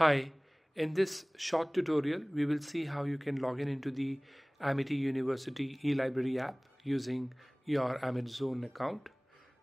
Hi, in this short tutorial, we will see how you can log in into the Amity University eLibrary app using your Amizone account.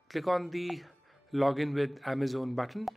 Click on the login with Amizone button.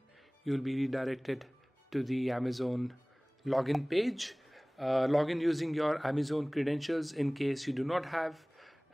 You will be redirected to the Amizone login page. Uh, login using your Amizone credentials. In case you do not have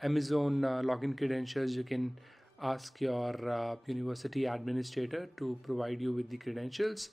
Amizone uh, login credentials, you can ask your uh, university administrator to provide you with the credentials.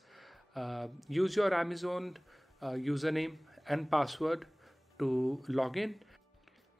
Uh, use your Amizone uh, username and password to log in.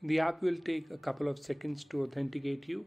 The app will take a couple of seconds to authenticate you,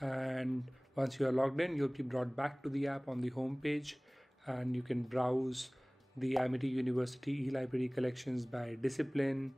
and once you are logged in, you'll be brought back to the app on the home page, and you can browse the Amity University eLibrary collections by discipline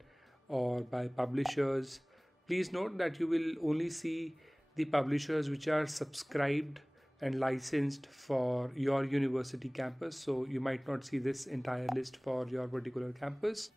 or by publishers. Please note that you will only see the publishers which are subscribed and licensed for your university campus. So you might not see this entire list for your particular campus.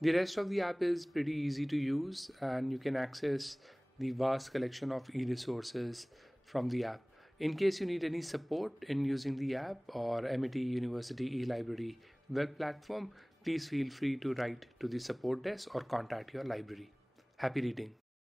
The rest of the app is pretty easy to use and you can access the vast collection of e-resources from the app. In case you need any support in using the app or Amity University e-library web platform, please feel free to write to the support desk or contact your library. Happy reading.